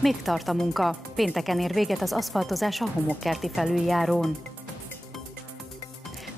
Még tart a munka. Pénteken ér véget az aszfaltozás a homokkerti felüljárón.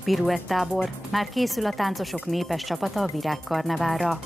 Piruettábor. Már készül a táncosok népes csapata a virágkarnevára.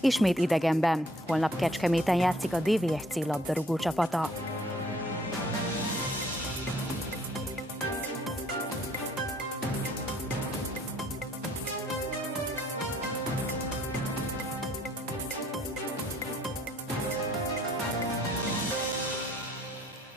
Ismét idegenben. Holnap Kecskeméten játszik a DVSC labdarúgó csapata.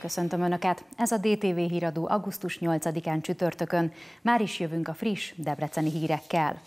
Köszöntöm Önöket! Ez a DTV híradó augusztus 8-án csütörtökön. Már is jövünk a friss debreceni hírekkel.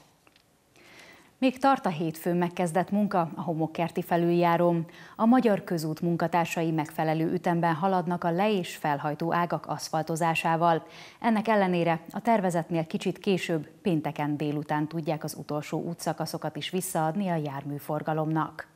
Még tart a hétfőn megkezdett munka a homokkerti felüljárón. A Magyar Közút munkatársai megfelelő ütemben haladnak a le- és felhajtó ágak aszfaltozásával. Ennek ellenére a tervezetnél kicsit később, pénteken délután tudják az utolsó útszakaszokat is visszaadni a járműforgalomnak.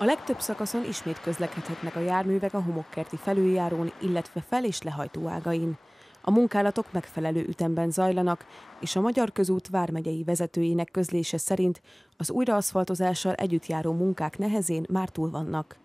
A legtöbb szakaszon ismét közlekedhetnek a járművek a homokkerti felüljárón, illetve fel- és lehajtó ágain. A munkálatok megfelelő ütemben zajlanak, és a Magyar Közút vármegyei vezetőjének közlése szerint az újraaszfaltozással együtt járó munkák nehezén már túl vannak.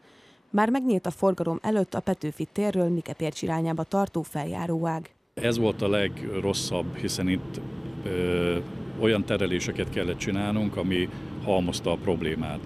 Már megnyílt a forgalom előtt a Petőfi térről Mikepércs irányába tartó feljáróág. Ez volt a legrosszabb, hiszen itt ö, olyan tereléseket kellett csinálnunk, ami halmozta a problémát.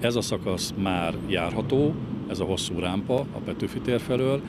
Ez a szakasz már járható, ez a hosszú rámpa a Petőfi tér felől,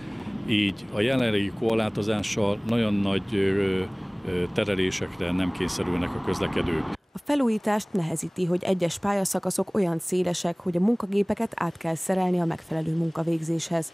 így a jelenlegi korlátozással nagyon nagy terelésekre nem kényszerülnek a közlekedők. A felújítást nehezíti, hogy egyes pályaszakaszok olyan szélesek, hogy a munkagépeket át kell szerelni a megfelelő munkavégzéshez.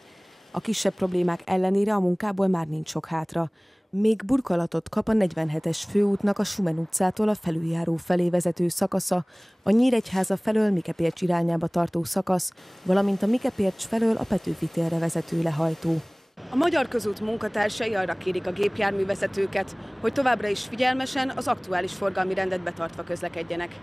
A kisebb problémák ellenére a munkából már nincs sok hátra. Még burkolatot kap a 47-es főútnak a Sumen utcától a felüljáró felé vezető szakasza, a Nyíregyháza felől Mikepércs irányába tartó szakasz, valamint a Mikepércs felől a Petőfi térre vezető lehajtó. A Magyar Közút munkatársai arra kérik a gépjárművezetőket, hogy továbbra is figyelmesen az aktuális forgalmi rendet betartva közlekedjenek.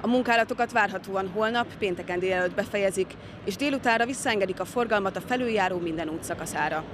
A munkálatokat várhatóan holnap, pénteken délelőtt befejezik, és délutára visszaengedik a forgalmat a felüljáró minden útszakaszára.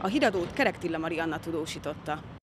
A híradót Kerektilla Marianna tudósította.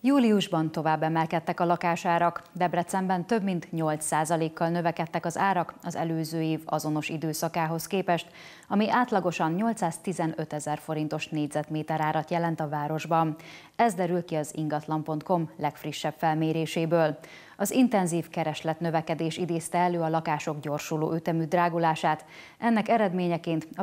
Júliusban tovább emelkedtek a lakásárak. Debrecenben több mint 8%-kal növekedtek az árak az előző év azonos időszakához képest, ami átlagosan 815 ezer forintos négyzetméter árat jelent a városban. Ez derül ki az ingatlan.com legfrissebb felméréséből. Az intenzív kereslet növekedés idézte elő a lakások gyorsuló ütemű drágulását. Ennek eredményeként a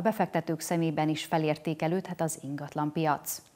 befektetők szemében is felértékelődhet az ingatlanpiac.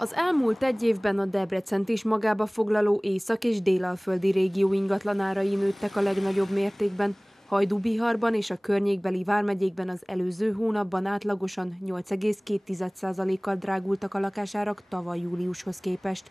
Az elmúlt egy évben a Debrecent is magába foglaló észak- és délalföldi régió ingatlanárai nőttek a legnagyobb mértékben. Hajdúbiharban és a környékbeli vármegyékben az előző hónapban átlagosan 8,2%-kal drágultak a lakásárak tavaly júliushoz képest.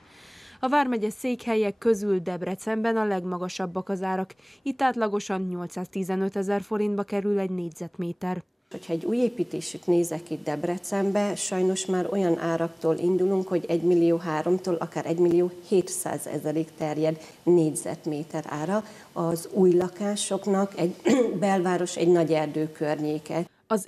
A vármegye székhelyek közül Debrecenben a legmagasabbak az árak, itt átlagosan 815 ezer forintba kerül egy négyzetméter. Hogyha egy új építésűt nézek itt Debrecenbe, sajnos már olyan áraktól indulunk, hogy 1 millió 3-tól akár 1 millió 700 ezerig terjed négyzetméter ára az új lakásoknak egy belváros, egy nagy erdő környéke. Az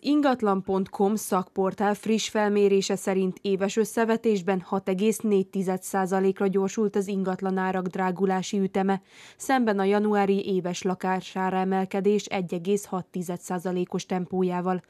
ingatlan.com szakportál friss felmérése szerint éves összevetésben 6,4%-ra gyorsult az ingatlanárak drágulási üteme, szemben a januári éves lakására emelkedés 1,6%-os tempójával.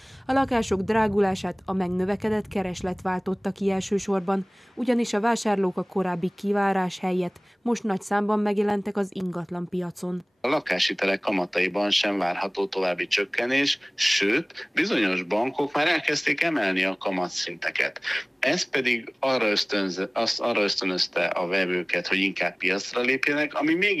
A lakások drágulását a megnövekedett kereslet váltotta ki elsősorban, ugyanis a vásárlók a korábbi kivárás helyett most nagy számban megjelentek az ingatlan piacon. A lakáshitelek kamataiban sem várható további csökkenés, sőt, bizonyos bankok már elkezdték emelni a kamatszinteket. Ez pedig arra, ösztönze, azt arra ösztönözte a vevőket, hogy inkább piacra lépjenek, ami még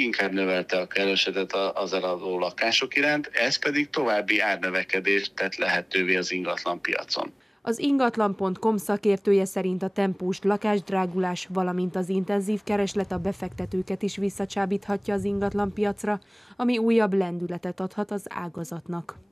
inkább növelte a keresetet az eladó lakások iránt, ez pedig további árnövekedést tett lehetővé az ingatlan piacon. Az ingatlan.com szakértője szerint a tempós lakásdrágulás, valamint az intenzív kereslet a befektetőket is visszacsábíthatja az ingatlanpiacra, ami újabb lendületet adhat az ágazatnak.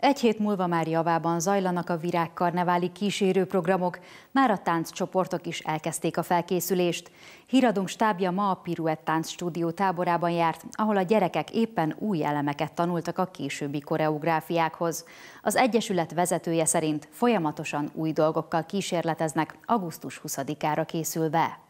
Egy hét múlva már javában zajlanak a virágkarneváli kísérőprogramok, már a tánccsoportok is elkezdték a felkészülést. Híradónk stábja ma a Piruett Tánc stúdió táborában járt, ahol a gyerekek éppen új elemeket tanultak a későbbi koreográfiákhoz. Az Egyesület vezetője szerint folyamatosan új dolgokkal kísérleteznek, augusztus 20-ára készülve.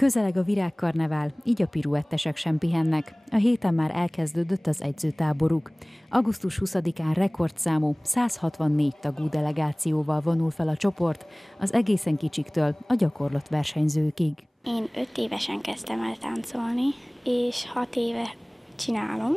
Közeleg a virágkarnevál, így a piruettesek sem pihennek. A héten már elkezdődött az egyzőtáboruk. Augusztus 20-án rekordszámú 164 tagú delegációval vonul fel a csoport, az egészen kicsiktől a gyakorlott versenyzőkig. Én öt évesen kezdtem el táncolni, és hat éve csinálom,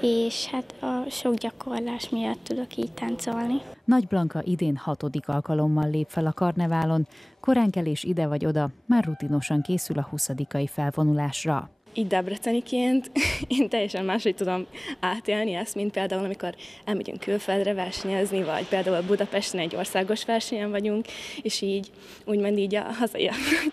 és hát a sok gyakorlás miatt tudok így táncolni. Nagy Blanka idén hatodik alkalommal lép fel a karneválon, koránkelés ide vagy oda, már rutinosan készül a 20 felvonulásra. Így debreceniként én teljesen máshogy tudom átélni ezt, mint például, amikor elmegyünk külföldre versenyezni, vagy például Budapesten egy országos versenyen vagyunk, és így úgymond így a hazai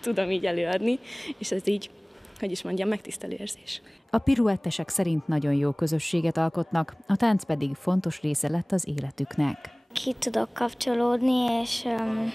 tudom így előadni, és ez így hogy is mondjam, megtisztelő érzés. A piruettesek szerint nagyon jó közösséget alkotnak, a tánc pedig fontos része lett az életüknek. Ki tudok kapcsolódni, és um,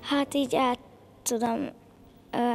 hát így át tudom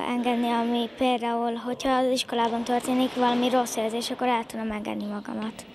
engedni, ami például, hogyha az iskolában történik valami rossz érzés, akkor át tudom engedni magamat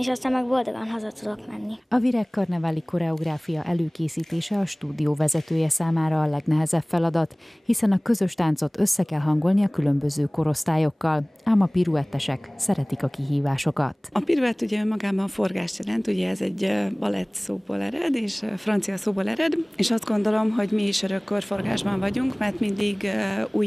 és aztán meg boldogan haza tudok menni. A virágkarneváli koreográfia előkészítése a stúdió vezetője számára a legnehezebb feladat, hiszen a közös táncot össze kell hangolni a különböző korosztályokkal, ám a piruettesek szeretik a kihívásokat. A piruett ugye magában forgást jelent, ugye ez egy balett szóból ered, és francia szóból ered, és azt gondolom, hogy mi is örökkor forgásban vagyunk, mert mindig új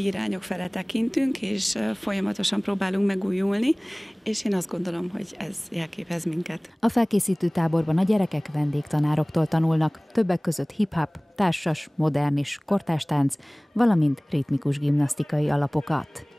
irányok fele tekintünk, és folyamatosan próbálunk megújulni, és én azt gondolom, hogy ez jelképez minket. A felkészítő táborban a gyerekek vendégtanároktól tanulnak, többek között hip-hop, társas, modern és kortástánc, valamint ritmikus gimnasztikai alapokat.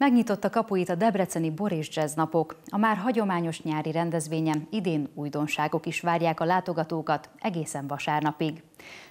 Megnyitotta kapuit a Debreceni Bor és Jazz napok. A már hagyományos nyári rendezvényen idén újdonságok is várják a látogatókat egészen vasárnapig.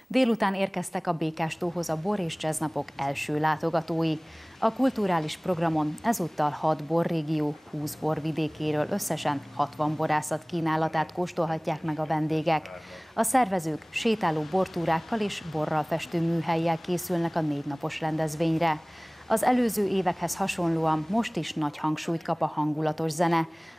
Délután érkeztek a Békástóhoz a Bor és Jazz napok első látogatói. A kulturális programon ezúttal 6 borrégió, 20 borvidékéről összesen 60 borászat kínálatát kóstolhatják meg a vendégek. A szervezők sétáló bortúrákkal és borral festő műhelyjel készülnek a négy napos rendezvényre. Az előző évekhez hasonlóan most is nagy hangsúlyt kap a hangulatos zene.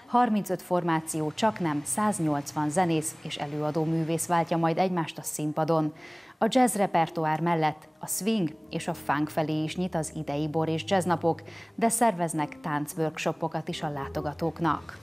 35 formáció, csak nem 180 zenész és előadó művész váltja majd egymást a színpadon. A jazz repertoár mellett a swing és a funk felé is nyit az idei bor és jazz napok, de szerveznek táncworkshopokat is a látogatóknak.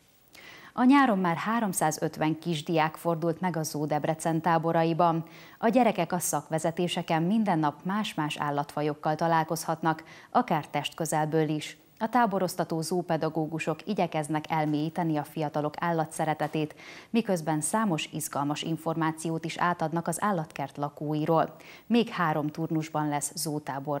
A nyáron már 350 kisdiák fordult meg a Debrecen táboraiban. A gyerekek a szakvezetéseken minden nap más-más állatfajokkal találkozhatnak, akár testközelből is. A táboroztató zoopedagógusok igyekeznek elmélyíteni a fiatalok állatszeretetét, miközben számos izgalmas információt is átadnak az állatkert lakóiról. Még három turnusban lesz zótábor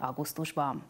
augusztusban.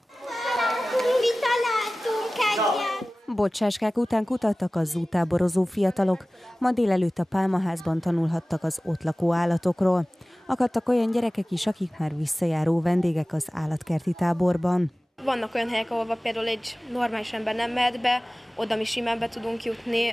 Mi találtunk egyet! Bocsáskák után kutattak a zútáborozó fiatalok, ma délelőtt a Pálmaházban tanulhattak az ott lakó állatokról. Akadtak olyan gyerekek is, akik már visszajáró vendégek az állatkerti táborban. Vannak olyan helyek, ahol például egy normális ember nem mehet be, oda mi simán be tudunk jutni.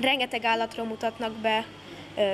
Rengeteg állatról mutatnak be,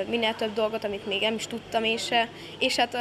minél több dolgot, amit még nem is tudtam én se, és hát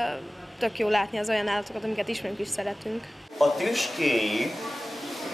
tök jó látni az olyan állatokat, amiket ismerünk is szeretünk. A tüskéi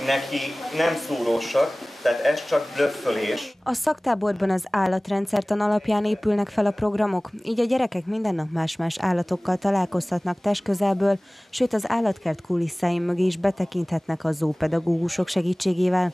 neki nem szúrósak, tehát ez csak blöffölés. A szaktáborban az állatrendszertan alapján épülnek fel a programok, így a gyerekek minden nap más-más állatokkal találkozhatnak testközelből, sőt az állatkert kulisszáim mögé is betekinthetnek a zoopedagógusok segítségével.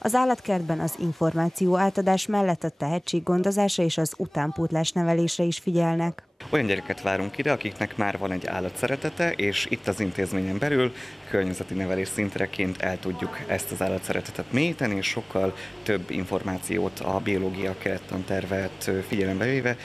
Az állatkertben az információ átadás mellett a tehetséggondozásra és az utánpótlás nevelésre is figyelnek. Olyan gyereket várunk ide, akiknek már van egy állatszeretete, és itt az intézményen belül környezeti nevelés szintereként el tudjuk ezt az állatszeretetet mélyíteni, és sokkal több információt a biológia kerettantervet figyelembe véve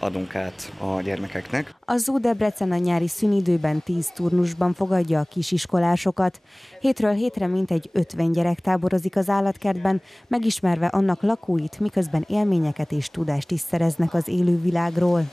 adunk át a gyermekeknek. A Zú Debrecen a nyári szünidőben 10 turnusban fogadja a kisiskolásokat. Hétről hétre mintegy 50 gyerek táborozik az állatkertben, megismerve annak lakóit, miközben élményeket és tudást is szereznek az élővilágról.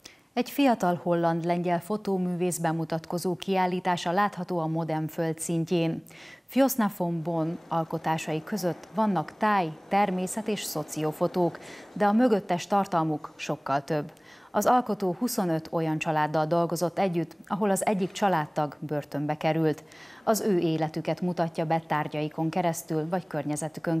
Egy fiatal holland-lengyel fotóművész bemutatkozó kiállítása látható a Modern Föld szintjén. Fiosna von Bon alkotásai között vannak táj, természet és szociófotók, de a mögöttes tartalmuk sokkal több. Az alkotó 25 olyan családdal dolgozott együtt, ahol az egyik családtag börtönbe került. Az ő életüket mutatja be tárgyaikon keresztül, vagy környezetükön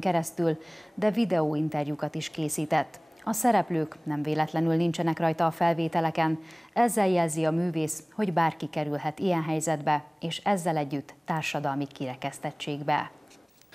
keresztül, de videóinterjúkat is készített. A szereplők nem véletlenül nincsenek rajta a felvételeken. Ezzel jelzi a művész, hogy bárki kerülhet ilyen helyzetbe, és ezzel együtt társadalmi kirekesztettségbe.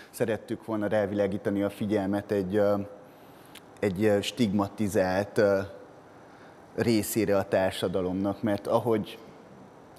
Szerettük volna rávilágítani a figyelmet egy, egy stigmatizált részére a társadalomnak, mert ahogy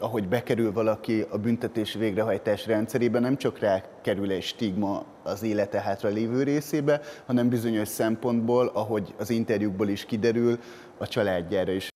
ahogy bekerül valaki a büntetés végrehajtás rendszerébe, nem csak rá kerül egy stigma az élete hátra lévő részébe, hanem bizonyos szempontból, ahogy az interjúkból is kiderül, a családjára is.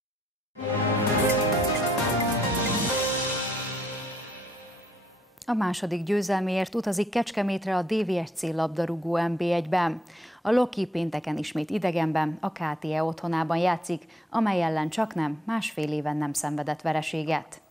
A második győzelméért utazik Kecskemétre a DVSC labdarúgó MB1-ben. A Loki pénteken ismét idegenben, a KTE otthonában játszik, amely ellen csak nem másfél éven nem szenvedett vereséget.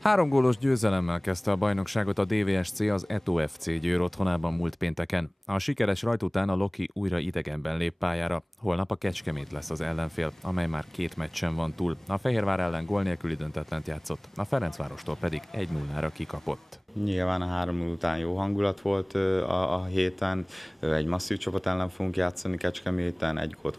Három gólos győzelemmel kezdte a bajnokságot a DVSC az Eto FC Győr otthonában múlt pénteken. A sikeres rajt után a Loki újra idegenben lép pályára. Holnap a Kecskemét lesz az ellenfél, amely már két meccsen van túl. A Fehérvár ellen gól nélküli döntetlent játszott, a Ferencvárostól pedig 1-0-ra kikapott. Nyilván a három után jó hangulat volt a, a héten, egy masszív csapat ellen fogunk játszani Kecskeméten, egy gólt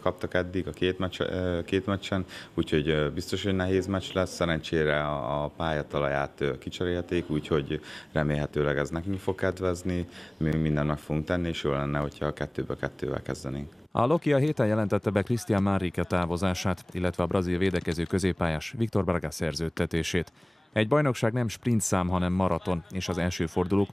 kaptak eddig a két, meccs, két meccsen, úgyhogy biztos, hogy nehéz meccs lesz. Szerencsére a pályatalaját kicserélték, úgyhogy remélhetőleg ez nekünk fog kedvezni. Mi mindent meg fogunk tenni, és jó lenne, hogyha a kettőbe kettővel kezdenénk. A Loki a héten jelentette be Cristian Manrique távozását, illetve a brazil védekező középpályás Viktor Braga szerződtetését. Egy bajnokság nem sprintszám, hanem maraton, és az első fordulók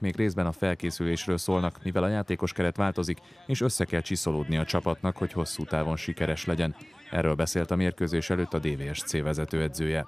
még részben a felkészülésről szólnak, mivel a játékos keret változik, és össze kell csiszolódni a csapatnak, hogy hosszú távon sikeres legyen. Erről beszélt a mérkőzés előtt a DVSC vezetőedzője.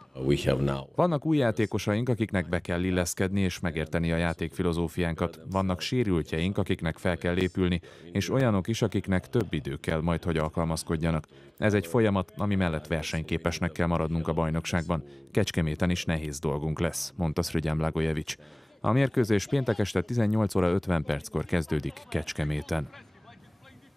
Vannak új játékosaink, akiknek be kell illeszkedni és megérteni a játék filozófiánkat. Vannak sérültjeink, akiknek fel kell épülni, és olyanok is, akiknek több idő kell majd, hogy alkalmazkodjanak. Ez egy folyamat, ami mellett versenyképesnek kell maradnunk a bajnokságban. Kecskeméten is nehéz dolgunk lesz, mondta Szrügyem Lagojevics. A mérkőzés péntek este 18 óra 50 perckor kezdődik Kecskeméten.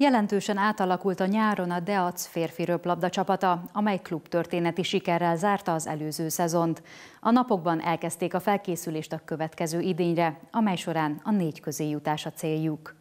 Jelentősen átalakult a nyáron a Deac férfi röplabda csapata, amely klubtörténeti sikerrel zárta az előző szezont. A napokban elkezdték a felkészülést a következő idényre, amely során a négy közé jutás a céljuk.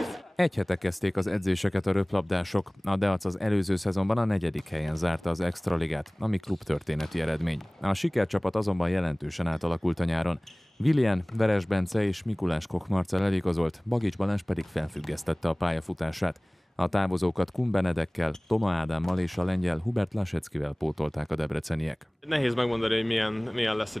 Egy hete kezdték az edzéseket a röplabdások. A Deac az előző szezonban a negyedik helyen zárta az Extraligát, ami klubtörténeti eredmény. A sikercsapat azonban jelentősen átalakult a nyáron. Willian, Veres Bence és Mikulás Kokmarcel eligazolt, Bagics Balázs pedig felfüggesztette a pályafutását. A távozókat Kumbenedekkel, Toma Ádámmal és a lengyel Hubert Laseckivel pótolták a debreceniek. Nehéz megmondani, hogy milyen, milyen lesz a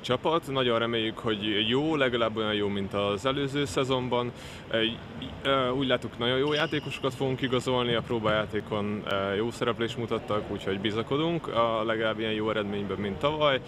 csapat. Nagyon reméljük, hogy jó, legalább olyan jó, mint az előző szezonban. Úgy látok, nagyon jó játékosokat fogunk igazolni, a próbajátékon jó szereplést mutattak, úgyhogy bizakodunk a legalább ilyen jó eredményben, mint tavaly.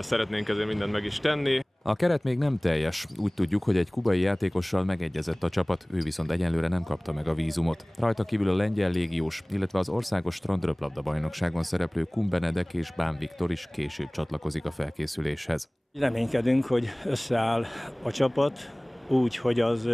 Szeretnénk ezért mindent meg is tenni. A keret még nem teljes. Úgy tudjuk, hogy egy kubai játékossal megegyezett a csapat, ő viszont egyenlőre nem kapta meg a vízumot. Rajta kívül a lengyel légiós, illetve az országos strandröplabda bajnokságon szereplő Kumbenedek és Bán Viktor is később csatlakozik a felkészüléshez. Reménykedünk, hogy összeáll a csapat úgy, hogy az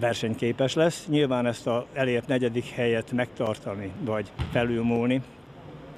versenyképes lesz. Nyilván ezt a elért negyedik helyet megtartani, vagy felülmúlni,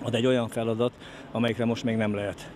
az egy olyan feladat, amelyikre most még nem lehet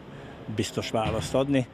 biztos választ adni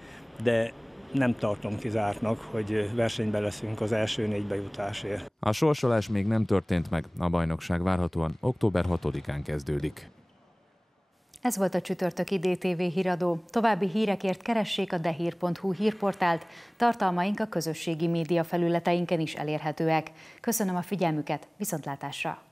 de nem tartom kizártnak, hogy versenyben leszünk az első négybe jutásért. A sorsolás még nem történt meg, a bajnokság várhatóan október 6-án kezdődik. Ez volt a csütörtöki DTV híradó. További hírekért keressék a dehír.hu hírportált, tartalmaink a közösségi média felületeinken is elérhetőek. Köszönöm a figyelmüket, viszontlátásra!